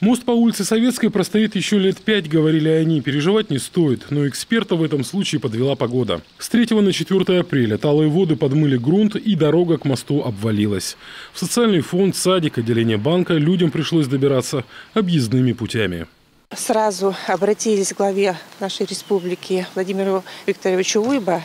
Мост по улице Советской простоит еще лет пять, говорили они. Переживать не стоит, но эксперта в этом случае подвела погода. С 3 на 4 апреля талые воды подмыли грунт и дорога к мосту обвалилась. В социальный фонд, садик, отделение банка людям пришлось добираться объездными путями. Сразу обратились к главе нашей республики Владимиру Викторовичу Уйба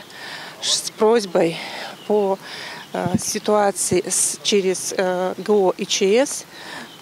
с просьбой по э, ситуации через э, ГО и ЧС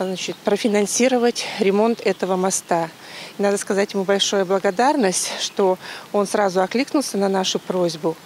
значит, профинансировать ремонт этого моста. И надо сказать ему большую благодарность, что он сразу окликнулся на нашу просьбу.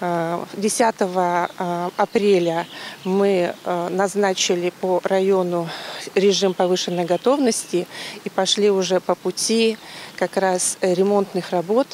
10 э, э, апреля мы назначили по району режим повышенной готовности и пошли уже по пути как раз ремонтных работ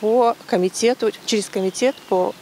по комитету, через комитет по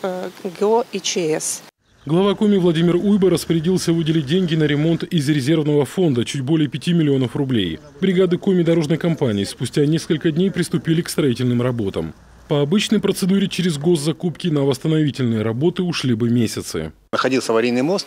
ГО и ЧС. Глава Коми Владимир Уйба распорядился выделить деньги на ремонт из резервного фонда чуть более 5 миллионов рублей. Бригады Коми дорожной компании спустя несколько дней приступили к строительным работам. По обычной процедуре через госзакупки на восстановительные работы ушли бы месяцы. Находился аварийный мост,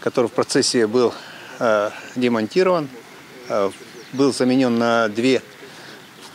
который в процессе был э, демонтирован, э, был заменен на две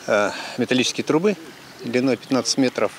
э, металлические трубы длиной 15 метров.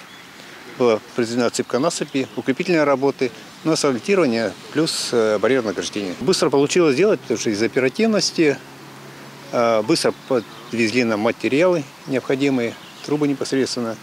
Была произведена отсыпка насыпи, укрепительные работы – ну, асфальтирование плюс э, барьерное ограждение. Быстро получилось сделать, потому что из оперативности э, быстро подвезли нам материалы необходимые, трубы непосредственно.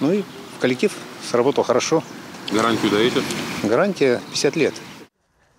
Ну и коллектив сработал хорошо. Гарантию даете? Гарантия 50 лет.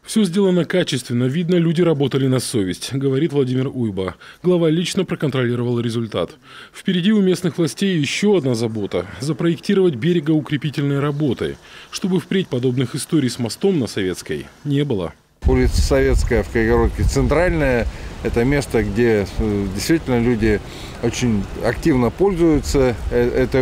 Все сделано качественно, видно, люди работали на совесть, говорит Владимир Уйба. Глава лично проконтролировал результат. Впереди у местных властей еще одна забота – запроектировать берегоукрепительные работы, чтобы впредь подобных историй с мостом на Советской не было. Улица Советская в Кайгородке центральная. Это место, где э, действительно люди очень активно пользуются э, этой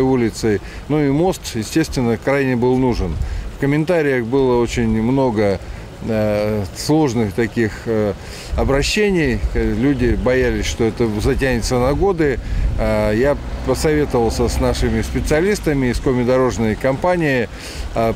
улицей. Ну и мост, естественно, крайне был нужен. В комментариях было очень много сложных таких э, обращений. Люди боялись, что это затянется на годы. Э, я посоветовался с нашими специалистами из комидорожной компании,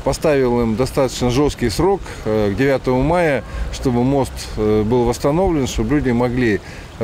поставил им достаточно жесткий срок к 9 мая, чтобы мост был восстановлен, чтобы люди могли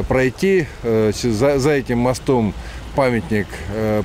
пройти за этим мостом памятник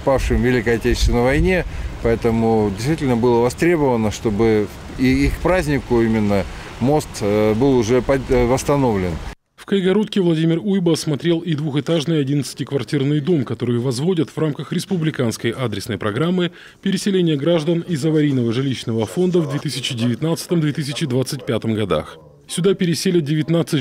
павшим в Великой Отечественной войне. Поэтому действительно было востребовано, чтобы и их празднику именно мост э, был уже э, восстановлен. В Кайгородке Владимир Уйба осмотрел и двухэтажный 11-квартирный дом, который возводят в рамках республиканской адресной программы переселения граждан из аварийного жилищного фонда в 2019-2025 годах. Сюда переселят 19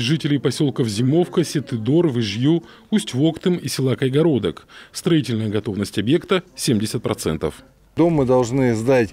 жителей поселков Зимовка, Сетыдор, Выжью, Усть-Воктым и села Кайгородок. Строительная готовность объекта – 70%. Дом мы должны сдать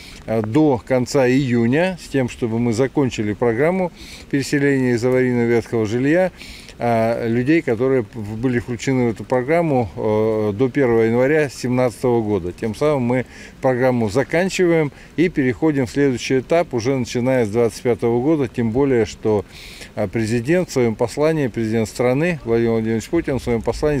Э, до конца июня, с тем, чтобы мы закончили программу переселения из аварийного ветхого жилья а людей, которые были включены в эту программу э, до 1 января 2017 года. Тем самым мы программу заканчиваем и переходим в следующий этап уже начиная с 2025 года, тем более, что э, президент в своем послании, президент страны Владимир Владимирович Путин в своем послании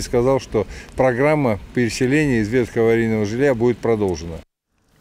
сказал, что программа переселения из ветхого аварийного жилья будет продолжена.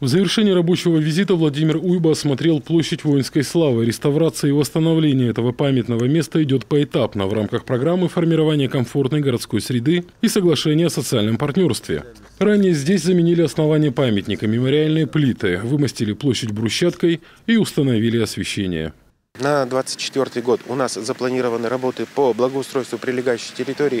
В завершении рабочего визита Владимир Уйба осмотрел площадь воинской славы. Реставрация и восстановление этого памятного места идет поэтапно в рамках программы формирования комфортной городской среды и соглашения о социальном партнерстве. Ранее здесь заменили основание памятника, мемориальные плиты, вымостили площадь брусчаткой и установили освещение. На 2024 год у нас запланированы работы по благоустройству прилегающей территории.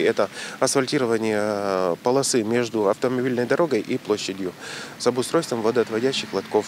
Это асфальтирование э, полосы между автомобильной дорогой и площадью с обустройством водоотводящих лотков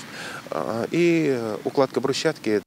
э, и укладка брусчатки.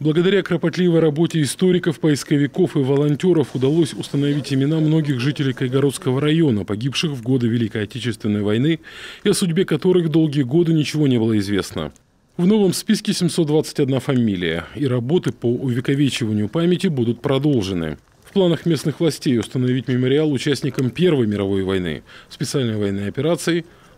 Благодаря кропотливой работе историков, поисковиков и волонтеров удалось установить имена многих жителей Кайгородского района, погибших в годы Великой Отечественной войны, и о судьбе которых долгие годы ничего не было известно. В новом списке 721 фамилия, и работы по увековечиванию памяти будут продолжены. В планах местных властей установить мемориал участникам Первой мировой войны, специальной военной операции,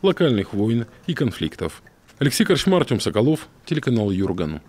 локальных войн и конфликтов. Алексей Корчмар, Соколов, телеканал Юрган.